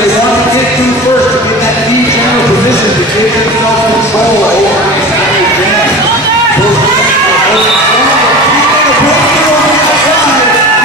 they want to get through first to get that lead general position to give themselves control over the entire jam.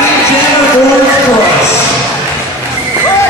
Lead jammer boards cross.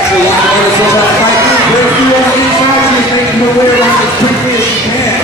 So long as it's about fighting, break through on the inside, she's making her way around as quickly as can.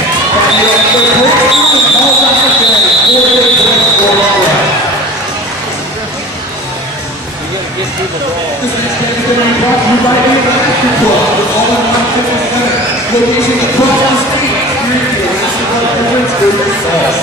Falls.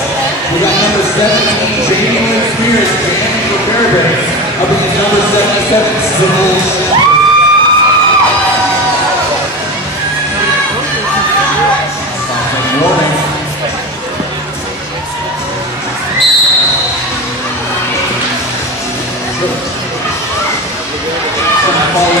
We got number 17, Jamie Lynn Spears, defending for Fairbanks, up against number 77, Simone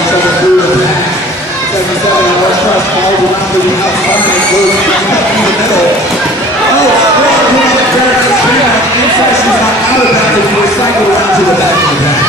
Follow through the back. 77 West Cross falls around to the outside and goes back in the middle. Straight to the back of the tree. On the inside, she's not out of bounds. It's recycled around to the back of the back.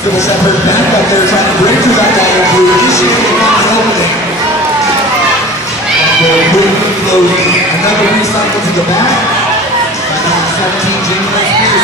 Sybil Shepherd back up there trying to break through that wall of blue. Initiating an opening. They're moving closing. Another recycle to the back. 17 Jamie To.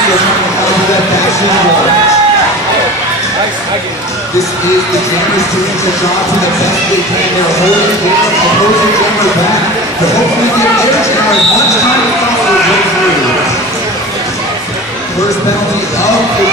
This is the Jammers doing the job to the best they can. They're holding their opposing Jammer back to hopefully give their as much time as possible to. First penalty of the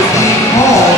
is being called.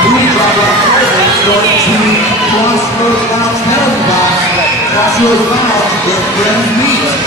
Booty drop on Fairbanks going to Crossroads Lounge penalty box. Crossroads Lounge where friends meet.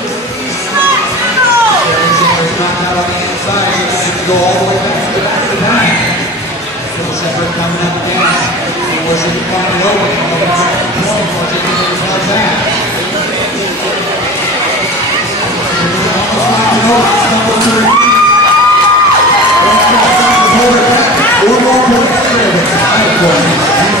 The point,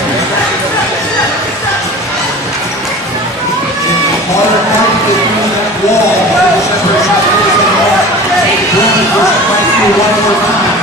one more time.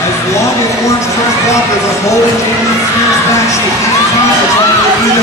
As long as Orange Crush blockers are holding Jamie Spears back, she has time to try to beat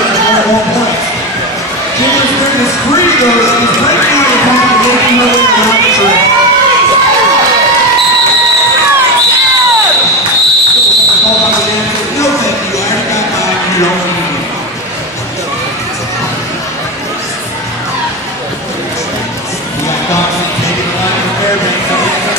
one more. She's the back and making her way around the track.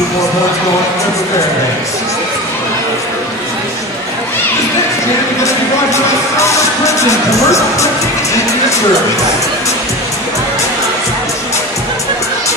Two more points going for the Fairbanks. Going to be to us by Crimson Printing and Service.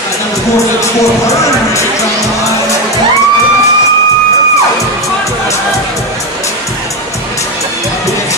At number four, that's four,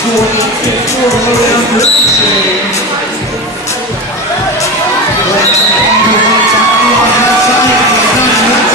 Four, eight, four,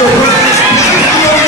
the British Meteor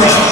News.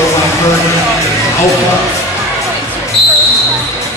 Low down, shade. Alpha.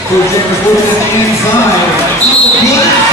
Project moving to the That's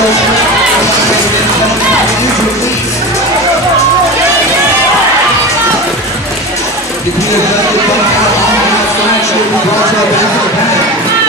If you have done it, but I'm not going to try to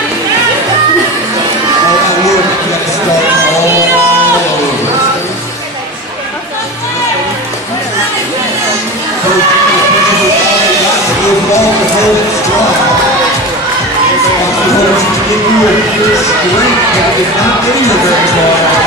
your fierce drink that is not in your very the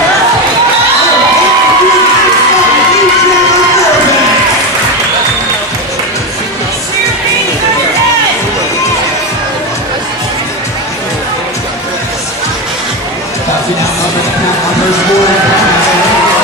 Passing I'm count numbers, four and five.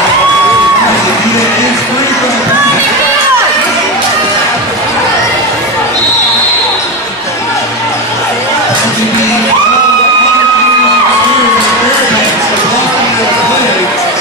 Nikita is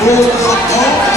Roll up all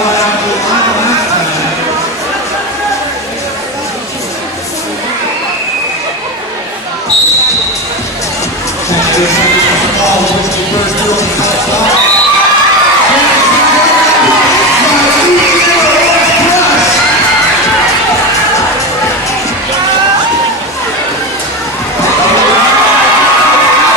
Senhor.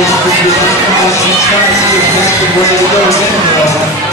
This is the last time she's trying to get back to where they go anyway.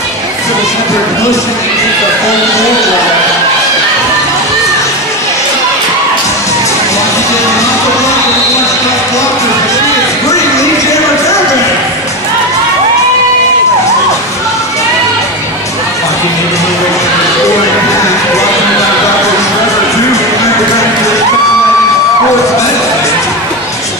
Exodus under motion into the full court line.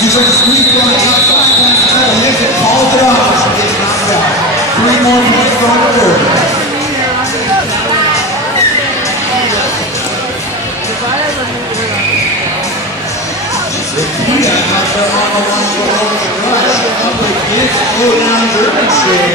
He's like outside, and he hits it, calls it off. Three more points on the board. Repeat after on the line for home rush up against Odon Derbyshire.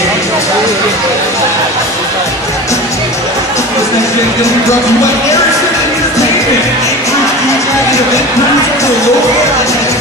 This next game is going to be brought to you by Erickson Entertainment. Andrew DJ and event plans galore.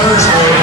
Thursday.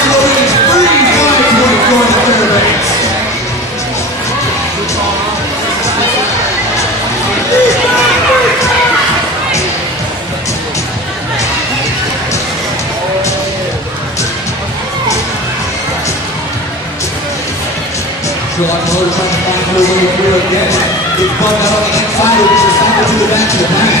Sherlock Miller trying to find her way through again. It's bumped out on the inside, which is not to the back of the back.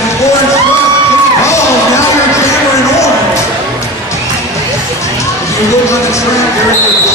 You're on! You look like a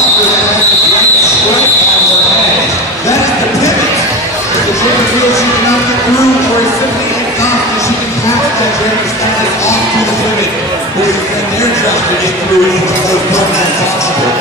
Jerry's on to the women, who is in their job to get through into the permanent hospital.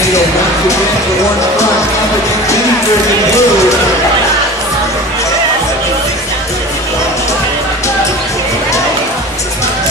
Pat once again for one front up against Jennifer in blue.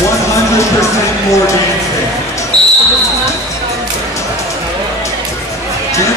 One hundred percent more dancing.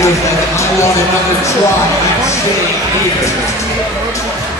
you think I want another try I'm staying here?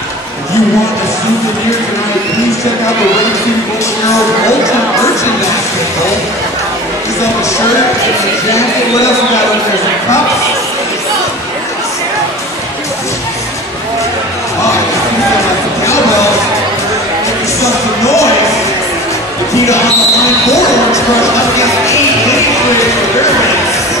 Nikita on the line for Orange Crush up against eight players for Fairbanks.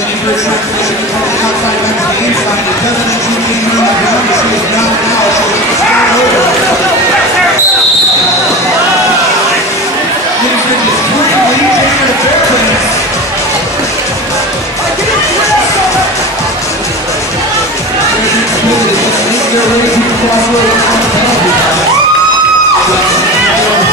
Looking for a transition from the outside back to the inside. It doesn't get her on the ground. She is out. She'll get the start over. To to to the crossroads in front penalty.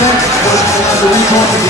Just 30 seconds.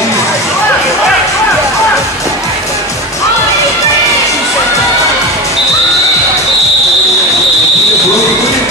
Fortunately, we'll have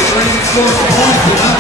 to.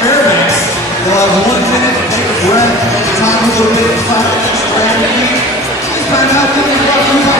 Fairbanks. They'll have one minute to take a breath talk a little bit about their strategy. Timeout being brought to you.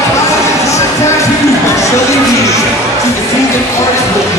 She's a seasoned artist with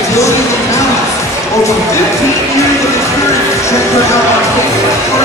abilities and. Over 15 years of experience. Check out on Facebook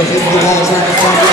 Magneto hitting the walls right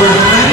Mình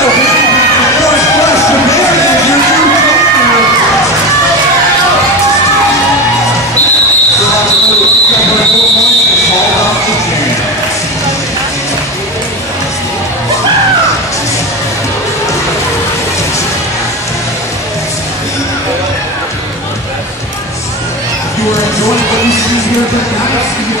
here tonight, you be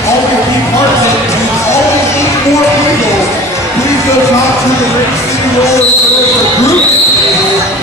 part of it, you always need more people, please go talk to the Rage City Rollers group.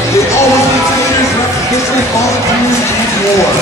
They always need trainers, repetitions, volunteers, and more.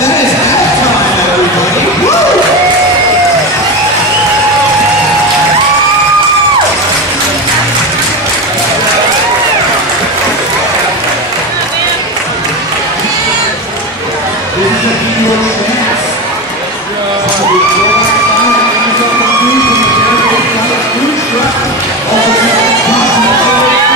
And that is halftime, everybody. Woo!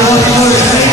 the next